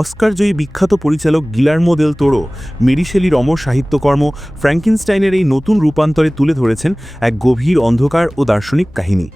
অস্কারজয়ী বিখ্যাত পরিচালক গিলার্মো দেল তোরো মেরিশেলির অমর সাহিত্যকর্ম ফ্র্যাঙ্কিনস্টাইনের এই নতুন রূপান্তরে তুলে ধরেছেন এক গভীর অন্ধকার ও দার্শনিক কাহিনী।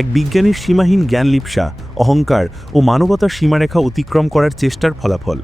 এক বিজ্ঞানীর সীমাহীন জ্ঞান লিপসা, অহংকার ও মানবতার সীমারেখা অতিক্রম করার চেষ্টার ফলাফল।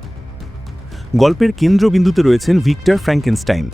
গল্পের কেন্দ্রবিন্দুতে রয়েছেন ভিক্টর ফ্র্যাঙ্কেনস্টাইন,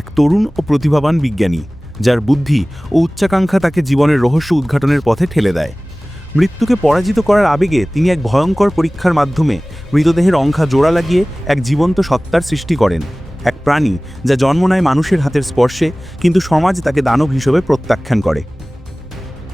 এক তরুণ ও প্রতিভাবান বিজ্ঞানী, যার বুদ্ধি ও উচ্চাকাঙ্ক্ষা তাকে জীবনের রহস্য উদ্ঘাটনের পথে ঠেলে দেয়। মৃত্যুকে পরাজিত করার আবেগে তিনি এক ভয়ঙ্কর পরীক্ষার মাধ্যমে মৃতদেহের অংশা জোড়া লাগিয়ে এক জীবন্ত সত্তার সৃষ্টি করেন। এক প্রাণী যা জন্ম নেয় মানুষের হাতের স্পর্শে, কিন্তু সমাজ তাকে দানব হিসেবে প্রত্যাখ্যান করে।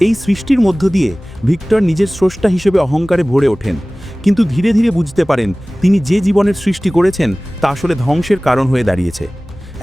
এই সৃষ্টির মধ্য দিয়ে ভিক্টর নিজের স্রষ্টা হিসেবে অহংকারে ভরে ওঠেন, কিন্তু ধীরে ধীরে বুঝতে পারেন তিনি যে জীবনের সৃষ্টি করেছেন তা আসলে ধ্বংসের কারণ হয়ে দাঁড়িয়েছে।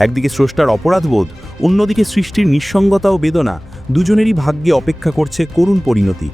একদিকে স্রষ্টার অপরাধবোধ, অন্যদিকে সৃষ্টির নিঃসঙ্গতা ও বেদনা, দুজনেরই ভাগ্যে অপেক্ষা করছে করুণ পরিণতি।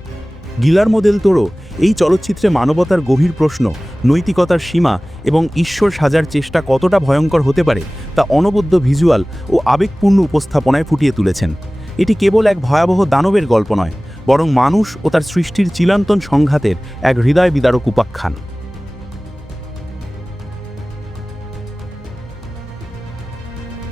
গিলার মোদেল তোরো এই চলচ্চিত্রে মানবতার গভীর প্রশ্ন, নৈতিকতার সীমা এবং ঈশ্বর সাজার চেষ্টা কতটা ভয়ঙ্কর হতে পারে তা অনবদ্য ভিজুয়াল ও আবেগপূর্ণ উপস্থাপনায় ফুটিয়ে তুলেছেন। এটি কেবল এক ভয়াবহ দানবের গল্প নয়, বরং মানুষ ও তার সৃষ্টির চিলান্তন সংঘাতের এক হৃদয় বিদারক উপাখ্যান।